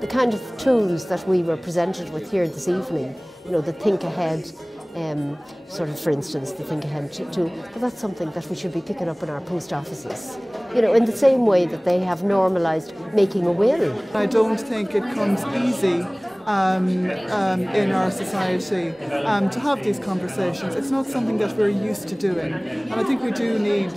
the kind of tools that we were presented with here this evening, you know, the think ahead, um, sort of, for instance, the think ahead tool, but that's something that we should be picking up in our post offices. You know, in the same way that they have normalised making a will. I don't think it comes easy um, um, in our society um, to have these conversations. It's not something that we're used to doing, and I think we do need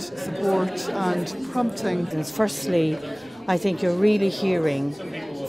support and prompting. Firstly, I think you're really hearing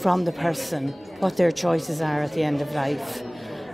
from the person what their choices are at the end of life.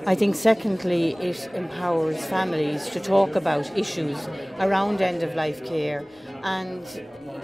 I think, secondly, it empowers families to talk about issues around end of life care and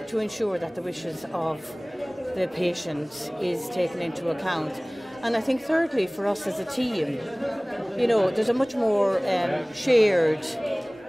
to ensure that the wishes of the patient is taken into account. And I think, thirdly, for us as a team, you know, there's a much more um, shared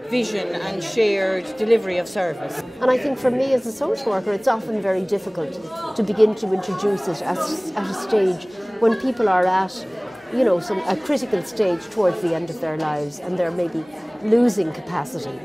vision and shared delivery of service. And I think for me as a social worker, it's often very difficult to begin to introduce it at, at a stage when people are at you know, some, a critical stage towards the end of their lives and they're maybe losing capacity.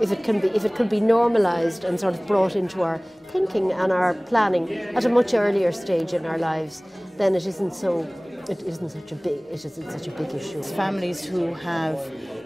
If it can be, if it could be normalised and sort of brought into our thinking and our planning at a much earlier stage in our lives, then it isn't so it isn't such a big it isn't such a big issue. Families who have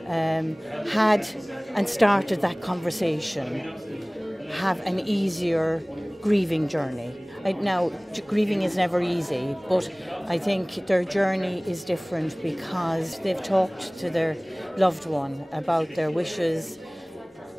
um, had and started that conversation have an easier grieving journey. Now, grieving is never easy, but I think their journey is different because they've talked to their loved one about their wishes.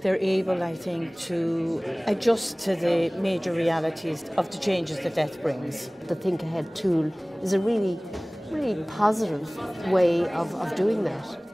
They're able, I think, to adjust to the major realities of the changes that death brings. The Think Ahead tool is a really, really positive way of, of doing that.